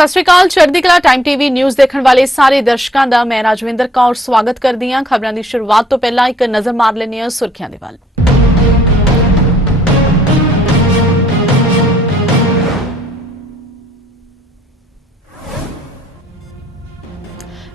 ਸਤਿ ਸ਼੍ਰੀ ਅਕਾਲ, ਚੜ੍ਹਦੀ ਕਲਾ ਟਾਈਮ ਟੀਵੀ ਨਿਊਜ਼ ਦੇਖਣ ਵਾਲੇ ਸਾਰੇ ਦਰਸ਼ਕਾਂ ਦਾ ਮੈਂ ਰਾਜਵਿੰਦਰ ਕੌਰ ਸਵਾਗਤ ਕਰਦੀ ਹਾਂ। ਖਬਰਾਂ ਦੀ ਸ਼ੁਰੂਆਤ ਤੋਂ ਪਹਿਲਾਂ ਇੱਕ ਨਜ਼ਰ ਮਾਰ ਲੈਂਦੇ ਹਾਂ ਸੁਰਖੀਆਂ ਦੇ ਵੱਲ।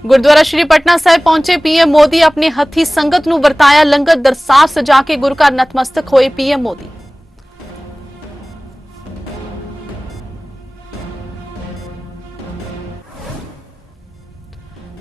ਗੁਰਦੁਆਰਾ ਸ਼੍ਰੀ ਪਟਨਾ ਸਾਹਿਬ ਪਹੁੰਚੇ ਪੀਐਮ ਮੋਦੀ, ਆਪਣੇ ਹੱਥੀ ਸੰਗਤ ਨੂੰ ਵਰਤਾਇਆ ਲੰਗਰ ਦਰਸਾਰ ਸਜਾ ਕੇ ਗੁਰੂ ਘਰ ਨਤਮਸਤਕ ਹੋਏ ਪੀਐਮ ਮੋਦੀ।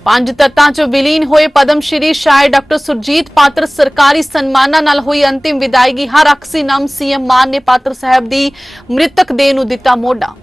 ਪੰਜ ਤੱਤਾਂ 'ਚ ਵਿਲੀਨ ਹੋਏ ਪਦਮ ਸ਼੍ਰੀ ਸ਼ਾਇਰ ਡਾਕਟਰ ਸੁਰਜੀਤ ਪਾਤਰ ਸਰਕਾਰੀ ਸਨਮਾਨਾਂ ਨਾਲ ਹੋਈ ਅੰਤਿਮ ਵਿਦਾਇਗੀ। ਹਰ ਅਕਸੀ ਨਾਮ ਸੀਐਮ ਮਾਨ ਨੇ ਪਾਤਰ ਸਾਹਿਬ ਦੀ ਮ੍ਰਿਤਕ ਦੇਹ ਨੂੰ ਦਿੱਤਾ ਮੋਢਾ।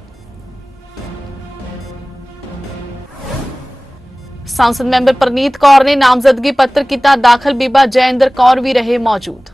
ਸੰਸਦ ਮੈਂਬਰ ਪ੍ਰਨੀਤ ਕੌਰ ਨੇ ਨਾਮਜ਼ਦਗੀ ਪੱਤਰ ਕੀਤਾ। ਦਾਖਲ ਬੀਬਾ ਜੈਇੰਦਰ ਕੌਰ ਵੀ ਰਹੇ ਮੌਜੂਦ।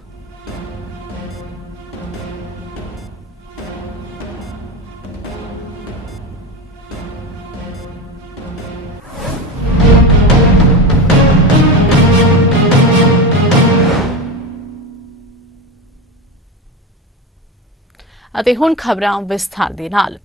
ਅਤੇ ਹੁਣ ਖਬਰਾਂ ਵਿਸਥਾਰ ਦੇ ਨਾਲ।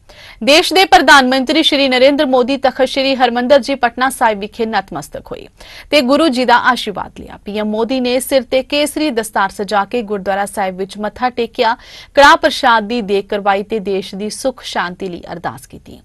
ਦੇਸ਼ ਦੇ ਪ੍ਰਧਾਨ ਮੰਤਰੀ ਸ਼੍ਰੀ ਨਰਿੰਦਰ ਮੋਦੀ ਤਖਤ ਸ਼੍ਰੀ ਹਰਮੰਦਰ ਜੀ ਪਟਨਾ ਸਾਹਿਬ ਵਿਖੇ ਨਤਮਸਤਕ ਹੋਏ ਤੇ ਗੁਰੂ ਜੀ ਦਾ ਆਸ਼ੀਰਵਾਦ ਲਿਆ। ਪੀਐਮ ਮੋਦੀ ਨੇ ਸਿਰ ਤੇ ਕੇਸਰੀ ਦਸਤਾਰ ਸਜਾ ਕੇ ਗੁਰਦੁਆਰਾ ਸਾਹਿਬ ਵਿੱਚ ਮੱਥਾ ਟੇਕਿਆ। ਕੜਾ ਪ੍ਰਸ਼ਾਦ ਦੀ ਦੇਖ ਕਰਵਾਈ ਤੇ ਦੇਸ਼ ਦੀ ਸੁਖ ਸ਼ਾਂਤੀ ਲਈ ਅਰਦਾਸ ਕੀਤੀ।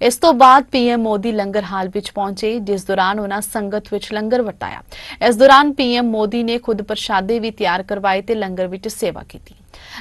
ਇਸ ਤੋਂ ਬਾਅਦ ਪੀਐਮ ਮੋਦੀ ਲੰਗਰ ਹਾਲ ਵਿੱਚ ਪਹੁੰਚੇ, ਜਿਸ ਦੌਰਾਨ ਉਹਨਾਂ ਸੰਗਤ ਵਿੱਚ ਲੰਗਰ ਵਰਤਾਇਆ ਇਸ ਦੌਰਾਨ ਪੀਐਮ ਮੋਦੀ ਨੇ ਖੁਦ ਪ੍ਰਸ਼ਾਦੇ ਵੀ ਤਿਆਰ ਕਰਵਾਏ ਤੇ ਲੰਗਰ ਵਿੱਚ ਸੇਵਾ ਕੀਤੀ।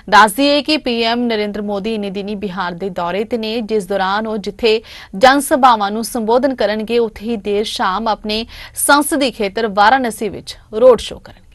ਦੱਸ ਦਈਏ ਕਿ ਪੀਐਮ ਨਰਿੰਦਰ ਮੋਦੀ ਇਨੀ ਦਿਨੀ ਬਿਹਾਰ ਦੇ ਦੌਰੇ ਤੇ ਨੇ, ਜਿਸ ਦੌਰਾਨ ਉਹ ਜਿੱਥੇ ਜਨ ਸਭਾਵਾਂ ਨੂੰ ਸੰਬੋਧਨ ਕਰਨਗੇ, ਉੱਥੇ ਹੀ ਦੇਰ ਸ਼ਾਮ ਆਪਣੇ ਸੰਸਦੀ ਖੇਤਰ ਵਾਰਾਣਸੀ ਵਿੱਚ ਰੋਡ ਸ਼ੋਅ ਕਰਨਗੇ।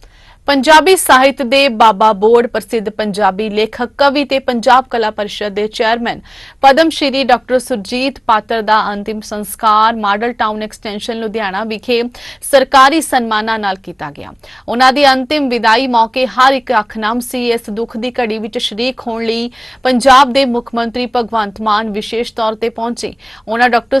ਪੰਜਾਬੀ ਸਾਹਿਤ ਦੇ ਬਾਬਾ ਬੋਰਡ ਪ੍ਰਸਿੱਧ ਪੰਜਾਬੀ ਲੇਖਕ, ਕਵੀ ਤੇ ਪੰਜਾਬ ਕਲਾ ਪਰਿਸ਼ਦ ਦੇ ਚੇਅਰਮੈਨ ਪਦਮ ਸ਼੍ਰੀ ਡਾਕਟਰ ਸੁਰਜੀਤ ਪਾਤਰ ਦਾ ਅੰਤਿਮ ਸੰਸਕਾਰ ਮਾਡਲ ਟਾਊਨ ਐਕਸਟੈਂਸ਼ਨ ਲੁਧਿਆਣਾ ਵਿਖੇ ਸਰਕਾਰੀ ਸਨਮਾਨਾਂ ਨਾਲ ਕੀਤਾ ਗਿਆ। ਉਹਨਾਂ ਦੀ ਅੰਤਿਮ ਵਿਦਾਈ ਮੌਕੇ ਹਰ ਇੱਕ ਅੱਖ ਨਾਮ ਸੀ। ਇਸ ਦੁੱਖ ਦੀ ਘੜੀ ਵਿੱਚ ਸ਼ਰੀਕ ਹੋਣ ਲਈ ਪੰਜਾਬ ਦੇ ਮੁੱਖ ਮੰਤਰੀ ਭਗਵੰਤ ਮਾਨ ਵਿਸ਼ੇਸ਼ ਤੌਰ ਤੇ ਪਹੁੰਚੇ। ਉਹਨਾਂ ਡਾਕਟਰ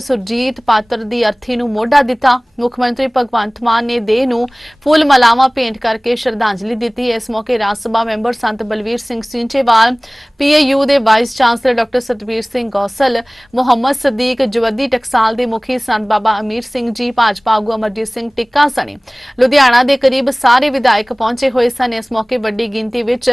ਸੁਰਜੀਤ ਪਾਤਰ ਦੀ ਅਰਥੀ ਨੂੰ ਮੋਢਾ ਦਿੱਤਾ। ਮੁੱਖ ਮੰਤਰੀ ਭਗਵੰਤ ਮਾਨ ਨੇ ਦੇਹ ਨੂੰ ਫੁੱਲ ਮਲਾਵਾ ਭੇਂਟ ਕਰਕੇ ਸ਼ਰਧਾਂਜਲੀ ਦਿੱਤੀ। ਇਸ ਮੌਕੇ ਰਾਜ ਸਭਾ ਮੈਂਬਰ ਸੰਤ ਬਲਵੀਰ ਸਿੰਘ ਸਿੰਚੇਵਾਲ, ਪੀਏਯੂ ਦੇ vice chancellor doctor Satvir Singh Gosal, Mohammad Sadiq Jawaddi Taksal ਦੇ ਮੁਖੀ ਸੰਤ ਬਾਬਾ ਅਮੀਰ ਸਿੰਘ ਜੀ, ਭਾਜਪਾ ਆਗੂ ਅਮਰਜੀਤ ਸਿੰਘ ਟਿੱਕਾ ਸਣੇ ਲੁਧਿਆਣਾ ਦੇ ਕਰੀਬ ਸਾਰੇ ਵਿਧਾਇਕ ਪਹੁੰਚੇ ਹੋਏ ਸਨ। ਇਸ ਮੌਕੇ ਵੱਡੀ ਗਿਣਤੀ ਵਿੱਚ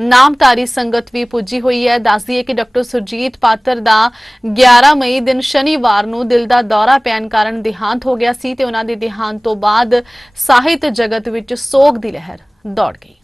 ਨਾਮਧਾਰੀ ਸੰਗਤ ਵੀ ਪੁੱਜੀ ਹੋਈ ਹੈ। ਦੱਸਦੀ ਹੈ ਕਿ ਡਾਕਟਰ ਸੁਰਜੀਤ ਪਾਤਰ ਦਾ 11 ਮਈ ਦਿਨ ਸ਼ਨੀਵਾਰ ਨੂੰ ਦਿਲ ਦਾ ਦੌਰਾ ਪੈਣ ਕਾਰਨ ਦੇਹਾਂਤ ਹੋ ਗਿਆ ਸੀ ਤੇ ਉਹਨਾਂ ਦੇ ਦੇਹਾਂਤ ਤੋਂ ਬਾਅਦ ਸਾਹਿਤ ਜਗਤ ਵਿੱਚ ਸੋਗ ਦੀ ਲਹਿਰ। দরকারি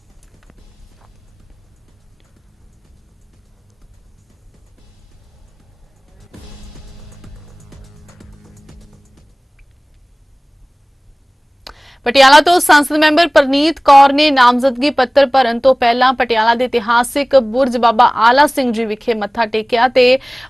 ਪਟਿਆਲਾ ਤੋਂ ਸੰਸਦ ਮੈਂਬਰ ਪ੍ਰਨੀਤ ਕੌਰ ਨੇ ਨਾਮਜ਼ਦਗੀ ਪੱਤਰ ਭਰਨ ਤੋਂ ਪਹਿਲਾਂ ਪਟਿਆਲਾ ਦੇ ਇਤਿਹਾਸਿਕ ਬੁਰਜ ਬਾਬਾ ਆਲਾ ਸਿੰਘ ਜੀ ਵਿਖੇ ਮੱਥਾ ਟੇਕਿਆ ਤੇ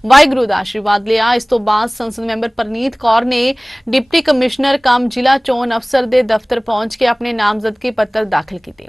ਵਾਹਿਗੁਰੂ ਦਾ ਆਸ਼ੀਰਵਾਦ ਲਿਆ। ਇਸ ਤੋਂ ਬਾਅਦ ਸੰਸਦ ਮੈਂਬਰ ਪ੍ਰਨੀਤ ਕੌਰ ਨੇ ਡਿਪਟੀ ਕਮਿਸ਼ਨਰ ਕਮ ਜ਼ਿਲ੍ਹਾ ਚੋਣ ਅਫਸਰ ਦੇ ਦਫ਼ਤਰ ਪਹੁੰਚ ਕੇ ਆਪਣੇ ਨਾਮਜ਼ਦਗੀ ਪੱਤਰ ਦਾਖਲ ਕੀਤੇ।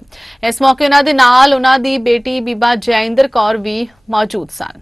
ਇਸ ਮੌਕੇ ਉਹਨਾਂ ਦੇ ਨਾਲ ਉਹਨਾਂ ਦੀ ਬੇਟੀ ਬੀਬਾ ਜੈਇੰਦਰ ਕੌਰ ਵੀ ਮੌਜੂਦ ਸਨ।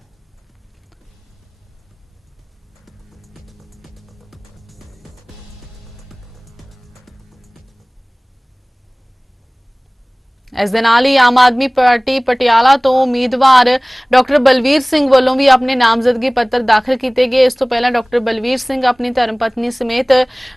ਇਸ ਦੇ ਨਾਲ ਹੀ ਆਮ ਆਦਮੀ ਪਾਰਟੀ ਪਟਿਆਲਾ ਤੋਂ ਉਮੀਦਵਾਰ ਡਾਕਟਰ ਬਲਵੀਰ ਸਿੰਘ ਵੱਲੋਂ ਵੀ ਆਪਣੇ ਨਾਮਜ਼ਦਗੀ ਪੱਤਰ ਦਾਖਲ ਕੀਤੇ ਗਏ। ਇਸ ਤੋਂ ਪਹਿਲਾਂ ਡਾਕਟਰ ਬਲਵੀਰ ਸਿੰਘ ਆਪਣੀ ਧਰਮ ਪਤਨੀ ਸਮੇਤ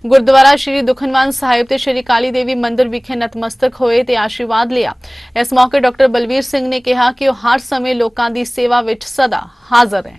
ਗੁਰਦੁਆਰਾ ਸ਼੍ਰੀ ਦੁਖਨਵਾਨ ਸਾਹਿਬ ਤੇ ਸ਼੍ਰੀ ਕਾਲੀ ਦੇਵੀ ਮੰਦਿਰ ਵਿਖੇ ਨਤਮਸਤਕ ਹੋਏ ਤੇ ਆਸ਼ੀਰਵਾਦ ਲਿਆ। ਇਸ ਮੌਕੇ ਡਾਕਟਰ ਬਲਵੀਰ ਸਿੰਘ ਨੇ ਕਿਹਾ ਕਿ ਉਹ ਹਰ ਸਮੇਂ ਲੋਕਾਂ ਦੀ ਸੇਵਾ ਵਿੱਚ ਸਦਾ ਹਾਜ਼ਰ ਰਹਿਣ।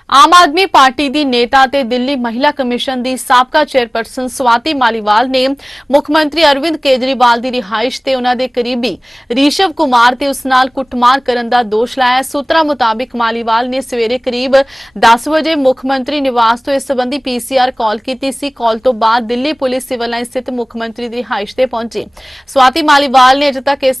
ਆਮ ਆਦਮੀ ਪਾਰਟੀ ਦੀ ਨੇਤਾ ਤੇ ਦਿੱਲੀ ਮਹਿਲਾ ਕਮਿਸ਼ਨ ਦੀ ਸਾਬਕਾ ਚੇਅਰਪਰਸਨ ਸਵਾਤੀ ਮਾਲੀਵਾਲ ਨੇ ਮੁੱਖ ਮੰਤਰੀ ਅਰਵਿੰਦ ਕੇਜਰੀਵਾਲ ਦੀ ਰਿਹਾਇਸ਼ ਤੇ ਉਹਨਾਂ ਦੇ ਕਰੀਬੀ ਰੀਸ਼ਵ ਕੁਮਾਰ ਤੇ ਉਸ ਨਾਲ ਕੁੱਟਮਾਰ ਕਰਨ ਦਾ ਦੋਸ਼ ਲਾਇਆ। ਸੂਤਰਾਂ ਮੁਤਾਬਿਕ ਮਾਲੀਵਾਲ ਨੇ ਸਵੇਰੇ ਕਰੀਬ 10 ਵਜੇ ਮੁੱਖ ਮੰਤਰੀ ਨਿਵਾਸ ਤੋਂ ਇਸ ਸੰਬੰਧੀ ਪੀਸੀਆਰ ਕਾਲ ਕੀਤੀ ਸੀ। ਕਾਲ ਤੋਂ ਬਾਅਦ ਦਿੱਲੀ ਪੁਲਿਸ ਸਿਵਲ ਲਾਈਨ ਸਥਿਤ ਮੁੱਖ ਮੰਤਰੀ ਦੀ ਰਿਹਾਇਸ਼ ਤੇ ਪਹੁੰਚੀ। ਸਵਾਤੀ ਮਾਲੀਵਾਲ ਨੇ ਅਜੇ ਤੱਕ ਇਸ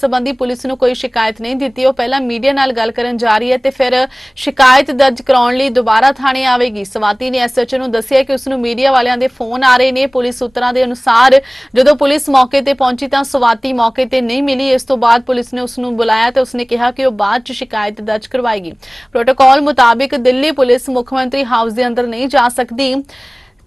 ਸੰਬੰਧੀ ਪੁਲਿਸ ਨੂੰ ਕੋਈ ਸ਼ਿਕਾਇਤ ਨਹੀਂ ਦਿੱਤੀ। ਉਹ ਪਹਿਲਾਂ ਮੀਡੀਆ ਨਾਲ ਗੱਲ ਕਰਨ ਜਾ ਰਹੀ ਹੈ ਤੇ ਫਿਰ ਸ਼ਿਕਾਇਤ ਦਰਜ ਕਰਾਉਣ ਲਈ ਦੁਬਾਰਾ ਥਾਣੇ ਆਵੇਗੀ। ਸਵਾਤੀ ਨੇ ਐਸਐਚਓ ਨੂੰ ਦੱਸਿਆ ਕਿ ਉਸ ਨੂੰ ਮੀਡੀਆ ਵਾਲਿਆਂ ਦੇ ਫੋਨ ਆ ਰਹੇ ਨੇ। ਪੁਲਿਸ ਸੂਤਰਾਂ ਦੇ ਅਨੁਸਾਰ ਜਦੋਂ ਪੁਲਿਸ ਮੌਕੇ ਤੇ ਪਹੁੰਚੀ ਤਾਂ ਸਵਾਤੀ ਮੌਕੇ ਤੇ ਨਹੀਂ ਮਿਲੀ। ਇਸ ਤੋਂ ਬਾਅਦ ਪੁਲਿਸ ਨੇ ਉਸ ਨੂੰ ਬੁਲਾਇਆ ਤੇ ਉਸਨੇ ਕਿਹਾ ਕਿ ਉਹ ਬਾਅਦ ਚ ਸ਼ਿਕਾਇਤ ਦਰਜ ਕਰਵਾਏਗੀ। ਪ੍ਰੋਟੋਕਾਲ ਮੁਤਾਬਿਕ ਦਿੱਲੀ ਪੁਲਿਸ ਮੁੱਖ ਮੰਤਰੀ ਹਾਊਸ ਦੇ ਅੰਦਰ ਨਹੀਂ ਜਾ ਸਕਦੀ।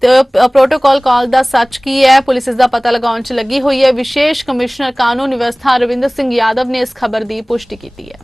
ਤੇ ਪ੍ਰੋਟੋਕਾਲ ਕਾਲ ਦਾ ਸੱਚ ਕੀ ਹੈ? ਪੁਲਿਸ ਇਸ ਦਾ ਪਤਾ ਲਗਾਉਣ 'ਚ ਲੱਗੀ ਹੋਈ ਹੈ। ਵਿਸ਼ੇਸ਼ ਕਮਿਸ਼ਨਰ ਕਾਨੂੰਨ ਵਿਵਸਥਾ ਰਵਿੰਦਰ ਸਿੰਘ ਯਾਦਵ ਨੇ ਇਸ ਖਬਰ ਦੀ ਪੁਸ਼ਟੀ ਕੀਤੀ ਹੈ।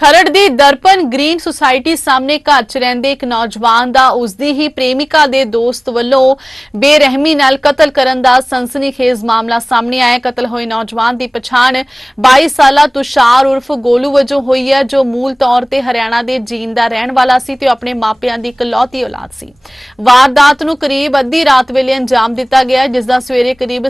ਖਰੜ ਦੀ ਦਰਪਨ ਗ੍ਰੀਨ ਸੁਸਾਇਟੀ ਸਾਹਮਣੇ ਘਰ 'ਚ ਰਹਿੰਦੇ ਇੱਕ ਨੌਜਵਾਨ ਦਾ ਉਸਦੀ ਹੀ ਪ੍ਰੇਮਿਕਾ ਦੇ ਦੋਸਤ ਵੱਲੋਂ ਬੇਰਹਿਮੀ ਨਾਲ ਕਤਲ ਕਰਨ ਦਾ ਸਨਸਨੀਖੇਜ਼ ਮਾਮਲਾ ਸਾਹਮਣੇ ਆਇਆ। ਕਤਲ ਹੋਏ ਨੌਜਵਾਨ ਦੀ ਪਛਾਣ 22 ਸਾਲਾ ਤੁਸ਼ਾਰ ਉਰਫ ਗੋਲੂ ਵਜੋਂ ਹੋਈ ਹੈ, ਜੋ ਮੂਲ ਤੌਰ ਤੇ ਹਰਿਆਣਾ ਦੇ ਜੀਨ ਦਾ ਰਹਿਣ ਵਾਲਾ ਸੀ ਤੇ ਆਪਣੇ ਮਾਪਿਆਂ ਦੀ ਇਕਲੌਤੀ ਔਲਾਦ ਸੀ। ਵਾਰਦਾਤ ਨੂੰ ਕਰੀਬ ਅੱਧੀ ਰਾਤ ਵੇਲੇ ਅੰਜਾਮ ਦਿੱਤਾ ਗਿਆ ਜਿਸ ਦਾ ਸਵੇਰੇ ਕਰੀਬ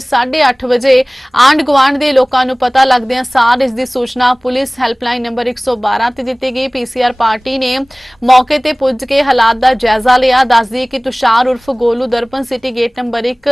8:30 ਵਜੇ ਆਂਢ ਗੁਆਂਢ ਦੇ ਲੋਕਾਂ ਨੂੰ ਪਤਾ ਲੱਗਦਿਆਂ ਸਾਰ ਇਸ ਦੀ ਸੂਚਨਾ ਪੁਲਿਸ ਹੈਲਪਲਾਈਨ ਨੰਬਰ 112 ਤੇ ਦਿੱਤੀ ਗਈ ਪੀਸੀਆਰ ਪਾਰਟੀ ਨੇ ਮੌਕੇ ਤੇ ਪੁੱਜ ਕੇ ਹਾਲਾਤ ਦਾ ਜਾਇਜ਼ਾ ਲਿਆ। ਦੱਸਦੀ ਕਿ ਤੁਸ਼ਾਰ ਉਰਫ Golu Darpan city gate number 1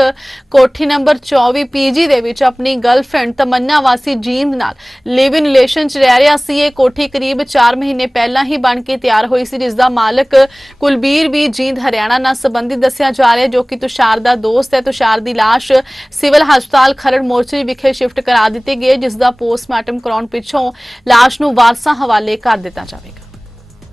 ਕੋਠੀ ਨੰਬਰ 24 ਪੀਜੀ ਦੇ ਵਿੱਚ ਆਪਣੀ ਗਰਲਫ੍ਰੈਂਡ ਤਮੰਨਾ ਵਾਸੀ ਜੀਂਦ ਨਾਲ ਲਿਵ ਇਨ ਰਿਲੇਸ਼ਨ ਚ ਰਹਿ ਰਿਹਾ ਸੀ। ਇਹ ਕੋਠੀ ਕਰੀਬ 4 ਮਹੀਨੇ ਪਹਿਲਾਂ ਹੀ ਬਣ ਕੇ ਤਿਆਰ ਹੋਈ ਸੀ ਜਿਸ ਦਾ ਮਾਲਕ ਕੁਲਬੀਰ ਵੀ ਜੀਂਦ ਹਰਿਆਣਾ ਨਾਲ ਸੰਬੰਧਿਤ ਦੱਸਿਆ ਜਾ ਰਿਹਾ ਜੋ ਕਿ ਤੁਸ਼ਾਰ ਦਾ ਦੋਸਤ ਹੈ। ਤੁਸ਼ਾਰ ਦੀ ਲਾਸ਼ ਸਿਵਲ ਹਸਪਤਾਲ ਖਰੜ ਮੋਰਚਰੀ ਵਿਖੇ ਸ਼ਿਫਟ ਕਰਾ ਦਿੱਤੀ ਗਈ ਹੈ, ਜਿਸ ਦਾ ਪੋਸਟਮਾਰਟਮ ਕਰਾਉਣ ਪਿੱਛੋਂ ਲਾਸ਼ ਨੂੰ ਵਾਰਸਾਂ ਹਵਾਲੇ ਕਰ ਦਿੱਤਾ ਜਾਵੇਗਾ।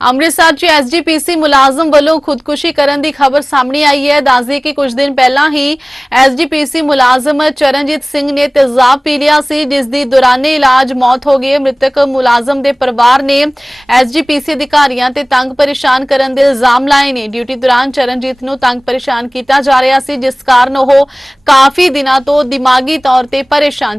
ਅੰਮ੍ਰਿਤਸਰ 'ਚ ਐਸਜੀਪੀਸੀ ਮੁਲਾਜ਼ਮ ਵੱਲੋਂ ਖੁਦਕੁਸ਼ੀ ਕਰਨ ਦੀ ਖਬਰ ਸਾਹਮਣੇ ਆਈ ਹੈ। ਦੱਸਦੇ ਕਿ ਕੁਝ ਦਿਨ ਪਹਿਲਾਂ ਹੀ ਐਸਜੀਪੀਸੀ ਮੁਲਾਜ਼ਮ ਚਰਨਜੀਤ ਸਿੰਘ ਨੇ ਤੇਜ਼ਾਬ ਪੀ ਲਿਆ ਸੀ, ਜਿਸ ਦੀ ਦੌਰਾਨੇ ਇਲਾਜ ਮੌਤ ਹੋ ਗਈ ਮ੍ਰਿਤਕ ਮੁਲਾਜ਼ਮ ਦੇ ਪਰਿਵਾਰ ਨੇ ਐਸਜੀਪੀਸੀ ਅਧਿਕਾਰੀਆਂ ਤੇ ਤੰਗ ਪਰੇਸ਼ਾਨ ਕਰਨ ਦੇ ਇਲਜ਼ਾਮ ਲਾਏ ਨੇ। ਡਿਊਟੀ ਦੌਰਾਨ ਚਰਨਜੀਤ ਨੂੰ ਤੰਗ ਪਰੇਸ਼ਾਨ ਕੀਤਾ ਜਾ ਰਿਹਾ ਸੀ, ਜਿਸ ਕਾਰਨ ਉਹ ਕਾਫੀ ਦਿਨਾਂ ਤੋਂ ਦਿਮਾਗੀ ਤੌਰ ਤੇ ਪਰੇਸ਼ਾਨ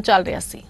ਚੱਲ ਰਿਹਾ ਸੀ।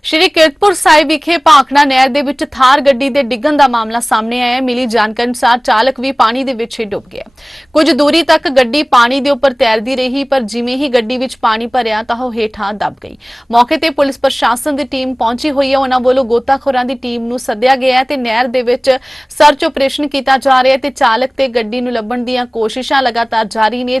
ਸ਼੍ਰੀ ਕੀਰਤਪੁਰ ਸਾਹਿਬ ਵਿਖੇ ਭਾਖੜਾ ਨਹਿਰ ਦੇ ਵਿੱਚ ਥਾਰ ਗੱਡੀ ਦੇ ਡਿੱਗਣ ਦਾ ਮਾਮਲਾ ਸਾਹਮਣੇ ਆਇਆ। ਹੈ ਮਿਲੀ ਜਾਣਕਾਰੀ ਅਨੁਸਾਰ ਚਾਲਕ ਵੀ ਪਾਣੀ ਦੇ ਵਿੱਚ ਹੀ ਡੁੱਬ ਗਿਆ। ਕੁਝ ਦੂਰੀ ਤੱਕ ਗੱਡੀ ਪਾਣੀ ਦੇ ਉੱਪਰ ਤੈਰਦੀ ਰਹੀ, ਪਰ ਜਿਵੇਂ ਹੀ ਗੱਡੀ ਵਿੱਚ ਪਾਣੀ ਭਰਿਆ ਤਾਂ ਉਹ ਹੇਠਾਂ ਦਬ ਗਈ। ਮੌਕੇ ਤੇ ਪੁਲਿਸ ਪ੍ਰਸ਼ਾਸਨ ਦੀ ਟੀਮ ਪਹੁੰਚੀ ਹੋਈ ਹੈ। ਉਹਨਾਂ ਵੱਲੋਂ ਗੋਤਾਖੋਰਾਂ ਦੀ ਟੀਮ ਨੂੰ ਸੱਦਿਆ ਗਿਆ ਹੈ ਤੇ ਨਹਿਰ ਦੇ ਵਿੱਚ ਸਰਚ ਆਪਰੇਸ਼ਨ ਕੀਤਾ ਜਾ ਰਿਹਾ ਹੈ ਤੇ ਚਾਲਕ ਤੇ ਗੱਡੀ ਨੂੰ ਲੱਭਣ ਦੀਆਂ ਕੋਸ਼ਿਸ਼ਾਂ ਲਗਾਤਾਰ ਜਾਰੀ ਨੇ।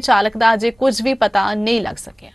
ਚਾਲਕ ਦਾ ਅਜੇ ਕੁਝ ਵੀ ਪਤਾ ਨਹੀਂ ਲੱਗ ਸਕਿਆ।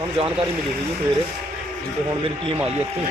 ਸਾਨੂੰ ਜਾਣਕਾਰੀ ਮਿਲੀ ਸੀ ਜੀ ਸਵੇਰੇ ਤੇ ਹੁਣ ਮੇਰੀ ਟੀਮ ਆਈ ਇੱਥੇ।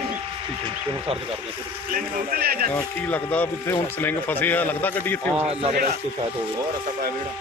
ਠੀਕ ਹੈ ਤੇ ਹੁਣ ਸਰਚ ਕਰਦੇ ਹਾਂ। ਹਾਂ ਕੀ ਲੱਗਦਾ ਇੱਥੇ ਹੁਣ ਸਲਿੰਗ ਫਸੇ ਆ? ਲੱਗਦਾ ਗੱਡੀ ਇੱਥੇ ਹਾਂ ਲੱਗਦਾ ਇਸ ਸ਼ਾਇਦ ਹੋ ਗਿਆ ਰਸਾ ਪਾਇਆ ਜਿਹੜਾ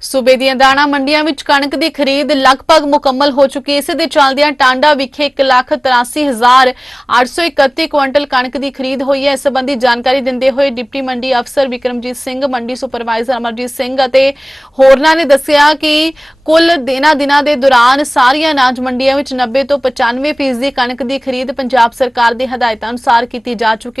ਸੂਬੇ ਦੀਆਂ ਦਾਣਾ ਮੰਡੀਆਂ ਵਿੱਚ ਕਣਕ ਦੀ ਖਰੀਦ ਲਗਭਗ ਮੁਕੰਮਲ ਹੋ ਚੁੱਕੀ ਹੈ। ਇਸੇ ਦੇ ਚੱਲਦਿਆਂ ਟਾਂਡਾ ਵਿਖੇ 183831 ਕੁਇੰਟਲ ਕਣਕ ਦੀ ਖਰੀਦ ਹੋਈ ਹੈ। ਇਸ ਸੰਬੰਧੀ ਜਾਣਕਾਰੀ ਦਿੰਦੇ ਹੋਏ ਡਿਪਟੀ ਮੰਡੀ ਅਫਸਰ ਵਿਕਰਮਜੀਤ ਸਿੰਘ, ਮੰਡੀ ਸੁਪਰਵਾਈਜ਼ਰ ਅਮਰਜੀਤ ਸਿੰਘ ਅਤੇ ਹੋਰਨਾਂ ਨੇ ਦੱਸਿਆ ਕਿ ਕੁੱਲ ਦਿਨਾਂ ਦਿਨਾਂ ਦੇ ਦੌਰਾਨ ਸਾਰੀਆਂ ਅਨਾਜ ਮੰਡੀਆਂ ਵਿੱਚ 90 ਤੋਂ 95% ਫੀਸਦੀ ਕਣਕ ਦੀ ਖਰੀਦ ਪੰਜਾਬ ਸਰਕਾਰ ਦੇ ਹਦਾਇਤਾਂ ਅਨੁਸਾਰ ਕੀਤੀ ਜਾ ਚੁੱਕੀ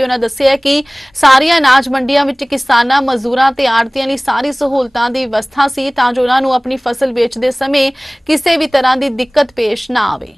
ਹੈ। ਉਹਨਾਂ ਦੱਸਿਆ ਕਿ ਸਾਰੀਆਂ ਅਨਾਜ ਮੰਡੀਆਂ ਵਿੱਚ ਕਿਸਾਨਾਂ, ਮਜ਼ਦੂਰਾਂ ਤੇ ਆੜਤੀਆਂ ਲਈ ਸਾਰੀ ਸਹੂਲਤਾਂ ਦੀ ਵਿਵਸਥਾ ਸੀ। ਤਾਂ ਜੋ ਉਹਨਾਂ ਨੂੰ ਆਪਣੀ ਫਸਲ ਵੇਚਦੇ ਸਮੇਂ ਕਿਸੇ ਵੀ ਤਰ੍ਹਾਂ ਦੀ ਦਿੱਕਤ ਪੇਸ਼ ਨਾ ਆਵੇ।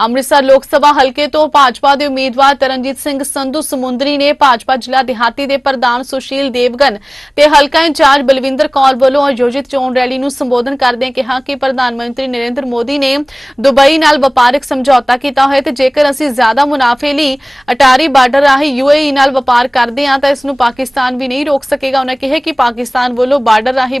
ਅੰਮ੍ਰਿਤਸਰ ਲੋਕ ਸਭਾ ਹਲਕੇ ਤੋਂ ਭਾਜਪਾ ਦੇ ਉਮੀਦਵਾਰ ਤਰਨਜੀਤ ਸਿੰਘ ਸੰਧੂ ਸਮੁੰਦਰੀ ਨੇ ਭਾਜਪਾ ਜ਼ਿਲ੍ਹਾ ਦਿਹਾਤੀ ਦੇ ਪ੍ਰਧਾਨ ਸੁਸ਼ੀਲ ਦੇਵਗਨ ਤੇ ਹਲਕਾ ਇੰਚਾਰਜ ਬਲਵਿੰਦਰ ਕੌਰ ਵੱਲੋਂ ਆਯੋਜਿਤ ਚੋਣ ਰੈਲੀ ਨੂੰ ਸੰਬੋਧਨ ਕਰਦਿਆਂ ਕਿਹਾ ਕਿ ਪ੍ਰਧਾਨ ਮੰਤਰੀ ਨਰਿੰਦਰ ਮੋਦੀ ਨੇ ਦੁਬਈ ਨਾਲ ਵਪਾਰਕ ਸਮਝੌਤਾ ਕੀਤਾ ਹੋਇਆ ਤੇ ਜੇਕਰ ਅਸੀਂ ਜ਼ਿਆਦਾ ਮੁਨਾਫੇ ਲਈ ਅਟਾਰੀ ਬਾਰਡਰ ਰਾਹੀਂ ਯੂਏਈ ਨਾਲ ਵਪਾਰ ਕਰਦੇ ਹਾਂ ਤਾਂ ਇਸ ਨੂੰ ਪਾਕਿਸਤਾਨ ਵੀ ਨਹੀਂ ਰੋਕ ਸਕੇਗਾ। ਉਹਨਾਂ ਕਿਹਾ ਕਿ ਪਾਕਿਸਤਾਨ ਵੱਲੋਂ ਬਾਰਡਰ ਰਾਹੀਂ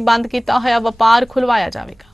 ਬੰਦ ਕੀਤਾ ਹੋਇਆ ਵਪਾਰ ਖੁਲਵਾਇਆ ਜਾਵੇਗਾ।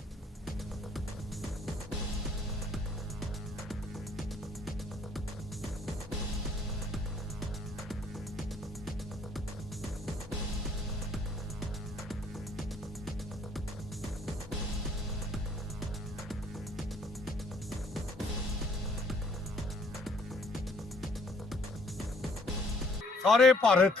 ਸਾਰੇ ਭਾਰਤ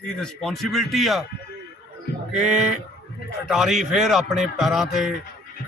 ਦੀ ਰਿਸਪੌਂਸਿਬਿਲਟੀ ਆ ਕਿ ਅਟਾਰੀ ਫੇਰ ਆਪਣੇ ਪੈਰਾਂ ਤੇ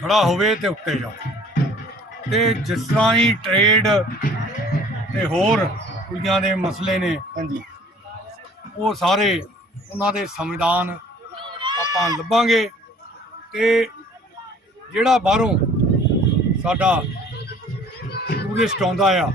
ਖੜਾ ਹੋਵੇ ਤੇ ਉੱਤੇ ਜਾਵੇ। ਤੇ ਜਿਸ ਤਰ੍ਹਾਂ ਹੀ ਟ੍ਰੇਡ ਤੇ ਹੋਰ ਕੁੜੀਆਂ ਦੇ ਮਸਲੇ ਨੇ ਹਾਂਜੀ। ਉਹ ਸਾਰੇ ਉਹਨਾਂ ਦੇ ਸੰਵਿਧਾਨ ਆਪਾਂ ਲੱਭਾਂਗੇ ਤੇ ਜਿਹੜਾ ਬਾਹਰੋਂ ਸਾਡਾ ਟੂਰਿਸਟ ਆਉਂਦਾ ਆ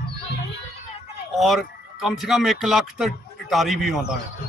ਔਰ ਕਮ ਸੇ ਕਮ 1 ਲੱਖ ਤਾਂ ਇਟਾਰੀ ਵੀ ਆਉਂਦਾ ਹੈ।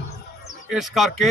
ਇਸ ਕਰਕੇ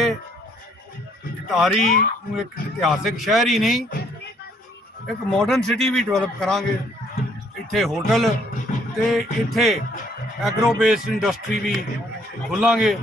ਇਟਾਰੀ ਨੂੰ ਇੱਕ ਇਤਿਹਾਸਿਕ ਸ਼ਹਿਰ ਹੀ ਨਹੀਂ, ਇੱਕ ਮਾਡਰਨ ਸਿਟੀ ਵੀ ਡਿਵੈਲਪ ਕਰਾਂਗੇ। ਇੱਥੇ ਹੋਟਲ ਤੇ ਇੱਥੇ ਐਗਰੋ ਬੇਸਡ ਇੰਡਸਟਰੀ ਵੀ ਖੋਲਾਂਗੇ।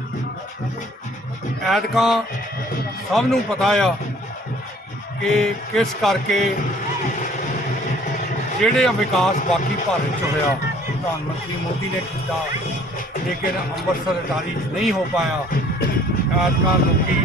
ਐਤਕਾਂ ਸਭ ਨੂੰ ਪਤਾ ਆ ਕਿ ਕਿਸ ਕਰਕੇ ਜਿਹੜੇ ਵਿਕਾਸ ਬਾਕੀ ਭਾਰਤ ਚ ਹੋਇਆ। ਪ੍ਰਧਾਨ ਮੰਤਰੀ ਮੋਦੀ ਨੇ ਕੀਤਾ। ਲੇਕਿਨ ਅੰਮ੍ਰਿਤਸਰ ਅਟਾਰੀ 'ਚ ਨਹੀਂ ਹੋ ਪਾਇਆ। ਐਤਕਾਂ ਲੋਕੀ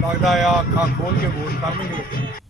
ਲੱਗਦਾ ਆ ਅੱਖਾਂ ਖੋਲ ਕੇ ਵੋਟ ਕਰਨਗੇ।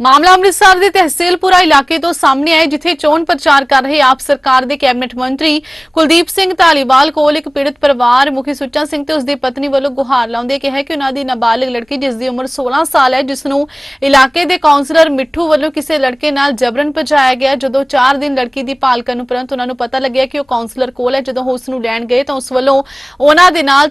ਮਾਮਲਾ ਅੰਮ੍ਰਿਤਸਰ ਦੇ ਤਹਿਸੀਲਪੁਰਾ ਇਲਾਕੇ ਤੋਂ ਸਾਹਮਣੇ ਆਇਆ ਜਿੱਥੇ ਚੋਣ ਪ੍ਰਚਾਰ ਕਰ ਰਹੇ ਆਪ ਸਰਕਾਰ ਦੇ ਕੈਬਨਿਟ ਮੰਤਰੀ ਕੁਲਦੀਪ ਸਿੰਘ ਧਾਲੀਵਾਲ ਕੋਲ ਇੱਕ ਪੀੜਤ ਪਰਿਵਾਰ ਮੁਖੀ ਸੁੱਚਾ ਸਿੰਘ ਤੇ ਉਸਦੀ ਪਤਨੀ ਵੱਲੋਂ ਗੁਹਾਰ ਲਾਉਂਦੇ ਕਿਹਾ ਕਿ ਉਹਨਾਂ ਦੀ ਨਾਬਾਲਗ ਲੜਕੀ, ਜਿਸ ਦੀ ਉਮਰ 16 ਸਾਲ ਹੈ, ਜਿਸ ਨੂੰ ਇਲਾਕੇ ਦੇ ਕਾਉਂਸਲਰ ਮਿੱਠੂ ਵੱਲੋਂ ਕਿਸੇ ਲੜਕੇ ਨਾਲ ਜਬਰਨ ਪਹੁੰਚਾਇਆ ਗਿਆ। ਜਦੋਂ 4 ਦਿਨ ਲੜਕੀ ਦੀ ਭਾਲ ਕਰਨ ਉਪਰੰਤ ਉਹਨਾਂ ਨੂੰ ਪਤਾ ਲੱਗਿਆ ਕਿ ਉਹ ਕਾਉਂਸਲਰ ਕੋਲ ਹੈ, ਜਦੋਂ ਉਹ ਉਸ ਨੂੰ ਲੈਣ ਗਏ ਤਾਂ ਉਸ ਵੱਲੋਂ ਉਹਨਾਂ ਦੇ ਨਾਲ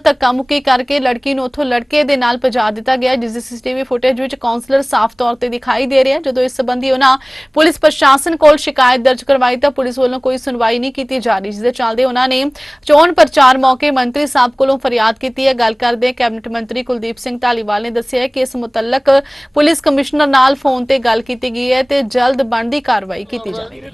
ਧੱਕਾ ਮੁੱਕੀ ਕਰਕੇ ਲੜਕੀ ਨੂੰ ਉੱਥੋਂ ਲੜਕੇ ਦੇ ਨਾਲ ਭਜਾ ਦਿੱਤਾ ਗਿਆ, ਜਿਸ ਦੀ ਸੀਸੀਟੀਵੀ ਫੁਟੇਜ ਵਿੱਚ ਕਾਉਂਸਲਰ ਸਾਫ਼ ਤੌਰ ਤੇ ਦਿਖਾਈ ਦੇ ਰਿਹਾ ਜਦੋਂ ਇਸ ਸੰਬੰਧੀ ਉਹਨਾਂ ਪੁਲਿਸ ਪ੍ਰਸ਼ਾਸਨ ਕੋਲ ਸ਼ਿਕਾਇਤ ਦਰਜ ਕਰਵਾਈ ਤਾਂ ਪੁਲਿਸ ਵੱਲੋਂ ਕੋਈ ਸੁਣਵਾਈ ਨਹੀਂ ਕੀਤੀ ਜਾ ਰਹੀ ਜਿਸ ਦੇ ਚੱਲਦੇ ਉਹਨਾਂ ਨੇ ਚੋਣ ਪ੍ਰਚਾਰ ਮੌਕੇ ਮੰਤਰੀ ਸਾਹਿਬ ਕੋਲੋਂ ਫਰਿਆਦ ਕੀਤੀ ਹੈ। ਗੱਲ ਕਰਦੇ ਕੈਬਨਿਟ ਮੰਤਰੀ ਕੁਲਦੀਪ ਸਿੰਘ ਢਾਲੀਵਾਲ ਨੇ ਦੱਸਿਆ ਕਿ ਇਸ ਮੁਤਲਕ ਪੁਲਿਸ ਕਮਿਸ਼ਨਰ ਨਾਲ ਫੋਨ ਤੇ ਗੱਲ ਕੀਤੀ ਗਈ ਹੈ ਤੇ ਜਲਦ ਬਣਦੀ ਕਾਰਵਾਈ ਕੀਤੀ ਜਾਵੇਗੀ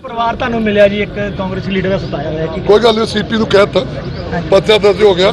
ਪਰਿਵਾਰ ਤੁਹਾਨੂੰ ਮਿਲਿਆ ਜੀ ਇੱਕ ਕਾਂਗਰਸੀ ਲੀਡਰ ਦਾ ਸਤਾਇਆ ਹੋਇਆ ਕਿ ਕੋਈ ਗੱਲ ਨਹੀਂ ਸੀਪੀ ਨੂੰ ਕਹਿ ਦਿੱਤਾ। ਪਰਚਾ ਦਰਜ ਹੋ ਗਿਆ।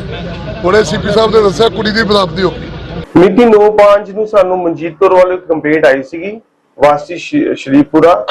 ਹੁਣੇ ਸੀਪੀ ਸਾਹਿਬ ਨੇ ਦੱਸਿਆ ਕੁੜੀ ਦੀ ਬਰਾਮਦੀ ਹੋ ਗਈ। ਮਿਤੀ 9/5 ਨੂੰ ਸਾਨੂੰ ਮਨਜੀਤ ਕੌਰ ਵੱਲੋਂ ਕੰਪਲੇਂਟ ਆਈ ਸੀਗੀ। ਵਾਸੀ ਸ਼ਰੀ- ਸ਼ਰੀਫਪੁਰਾ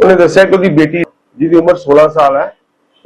ਉਹਨੇ ਦੱਸਿਆ ਕਿ ਉਹਦੀ ਬੇਟੀ ਜਿਹਦੀ ਉਮਰ 16 ਸਾਲ ਹੈ,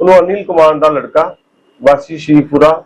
ਉਹਨੂੰ ਅਨਿਲ ਕੁਮਾਰ ਦਾ ਲੜਕਾ ਵਾਸੀ ਸ਼ਰੀਫਪੁਰਾ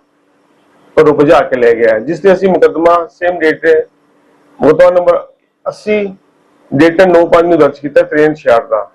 ਘਰੋਂ ਭਜਾ ਕੇ ਲੈ ਗਿਆ ਜਿਸ ਤੇ ਅਸੀਂ ਮੁਕੱਦਮਾ ਸੇਮ ਡੇਟ ਤੇ ਮੁਕੱਦਮਾ ਨੰਬਰ 80 ਡੇਟ 9/5 ਨੂੰ ਦਰਜ ਕੀਤਾ ਟ੍ਰੇਨ ਸ਼ਹਿਰ ਦਾ।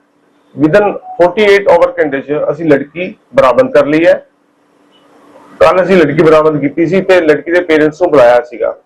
ਵਿਦਨ 48 ਓਵਰ ਘੰਟੇ ਚ ਅਸੀਂ ਲੜਕੀ ਬਰਾਮਦ ਕਰ ਲਈ ਹੈ। ਕੱਲ ਅਸੀਂ ਲੜਕੀ ਬਰਾਮਦ ਕੀਤੀ ਸੀ ਤੇ ਲੜਕੀ ਦੇ ਪੇਰੈਂਟਸ ਨੂੰ ਬੁਲਾਇਆ ਸੀਗਾ।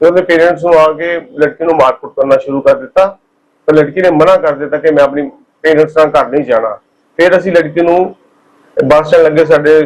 ਤੇ ਉਹਦੇ ਪੇਰੈਂਟਸ ਨੂੰ ਆ ਕੇ ਲੜਕੀ ਨੂੰ ਮਾਰਕੁੱਟ ਕਰਨਾ ਸ਼ੁਰੂ ਕਰ ਦਿੱਤਾ। ਪਰ ਲੜਕੀ ਨੇ ਮਨਾ ਕਰ ਦਿੱਤਾ ਕਿ ਮੈਂ ਆਪਣੀ ਪੇਰੈਂਟਸ ਨਾਲ ਘਰ ਨਹੀਂ ਜਾਣਾ। ਫਿਰ ਅਸੀਂ ਲੜਕੀ ਨੂੰ ਬੱਸ ਸਟੈਂਡ ਲੱਗੇ ਸਾਡੇ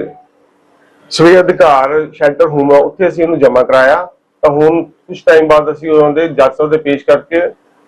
ਸਵੇ ਅਧਿਕਾਰ ਸ਼ੈਲਟਰ ਹੋਮ ਆ, ਉੱਥੇ ਅਸੀਂ ਉਹਨੂੰ ਜਮ੍ਹਾਂ ਕਰਾਇਆ। ਤਾਂ ਹੁਣ ਕੁਝ ਟਾਈਮ ਬਾਅਦ ਅਸੀਂ ਉਹਨਾਂ ਦੇ ਜੱਜ ਸਾਹਿਬ ਦੇ ਪੇਸ਼ ਕਰਕੇ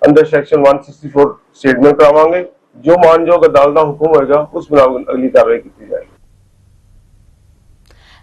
ਅੰਦਰ ਸੈਕਸ਼ਨ 164 ਸਟੇਟਮੈਂਟ ਕਰਾਵਾਂਗੇ। ਜੋ ਮਾਨਯੋਗ ਅਦਾਲਤ ਦਾ ਹੁਕਮ ਹੋਏਗਾ, ਉਸ ਮੁਤਾਬਕ ਅਗਲੀ ਕਾਰਵਾਈ ਕੀਤੀ ਜਾਏਗੀ।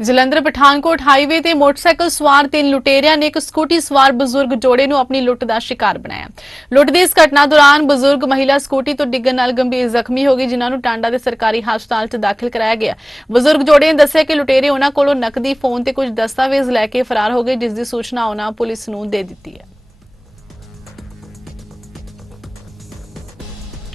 ਜਲੰਧਰ ਪਠਾਨਕੋਟ ਹਾਈਵੇ ਤੇ ਮੋਟਰਸਾਈਕਲ ਸਵਾਰ ਤਿੰਨ ਲੁਟੇਰਿਆਂ ਨੇ ਇੱਕ ਸਕੂਟੀ ਸਵਾਰ ਬਜ਼ੁਰਗ ਜੋੜੇ ਨੂੰ ਆਪਣੀ ਲੁੱਟ ਦਾ ਸ਼ਿਕਾਰ ਬਣਾਇਆ। ਲੁੱਟ ਦੀ ਇਸ ਘਟਨਾ ਦੌਰਾਨ ਬਜ਼ੁਰਗ ਮਹਿਲਾ ਸਕੂਟੀ ਤੋਂ ਡਿੱਗਣ ਨਾਲ ਗੰਭੀਰ ਜ਼ਖਮੀ ਹੋ ਗਈ, ਜਿਨ੍ਹਾਂ ਨੂੰ ਟਾਂਡਾ ਦੇ ਸਰਕਾਰੀ ਹਸਪਤਾਲ 'ਚ ਦਾਖਲ ਕਰਾਇਆ ਗਿਆ। ਬਜ਼ੁਰਗ ਜੋੜੇ ਨੇ ਦੱਸਿਆ ਕਿ ਲੁਟੇਰੇ ਉਹਨਾਂ ਕੋਲੋਂ ਨਕਦੀ ਫੋਨ ਤੇ ਕੁਝ ਦਸਤਾਵੇਜ਼ ਲੈ ਕੇ ਫਰਾਰ ਹੋ ਗਏ, ਜਿਸ ਦੀ ਸੂਚਨਾ ਉਹਨਾਂ ਪੁਲਿਸ ਨੂੰ ਦੇ ਦਿੱਤੀ ਹੈ।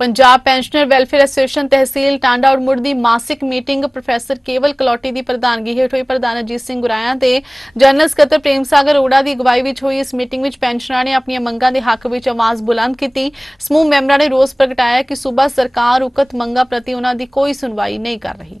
ਪੰਜਾਬ ਪੈਨਸ਼ਨਰ ਵੈਲਫੇਅਰ ਐਸੋਸੀਏਸ਼ਨ ਤਹਿਸੀਲ ਟਾਂਡਾ ਔਰ ਮੁੜ ਦੀ ਮਾਸਿਕ ਮੀਟਿੰਗ ਪ੍ਰੋਫੈਸਰ ਕੇਵਲ ਕਲੌਟੀ ਦੀ ਪ੍ਰਧਾਨਗੀ ਹੇਠ ਹੋਈ। ਪ੍ਰਧਾਨ ਅਜੀਤ ਸਿੰਘ ਗੁਰਾਇਆ ਤੇ ਜਨਰਲ ਸਕੱਤਰ ਪ੍ਰੇਮ ਸਾਗਰ ਓੜਾ ਦੀ ਅਗਵਾਈ ਵਿੱਚ ਹੋਈ। ਇਸ ਮੀਟਿੰਗ ਵਿੱਚ ਪੈਨਸ਼ਨਰਾਂ ਨੇ ਆਪਣੀਆਂ ਮੰਗਾਂ ਦੇ ਹੱਕ ਵਿੱਚ ਆਵਾਜ਼ ਬੁਲੰਦ ਕੀਤੀ। ਸਮੂਹ ਮੈਂਬਰਾਂ ਨੇ ਰੋਸ ਪ੍ਰਗਟਾਇਆ ਕਿ ਸੂਬਾ ਸਰਕਾਰ ਉਕਤ ਮੰਗਾਂ ਪ੍ਰਤੀ ਉਹਨਾਂ ਦੀ ਕੋਈ ਸੁਣਵਾਈ ਨਹੀਂ ਕਰ ਰਹੀ।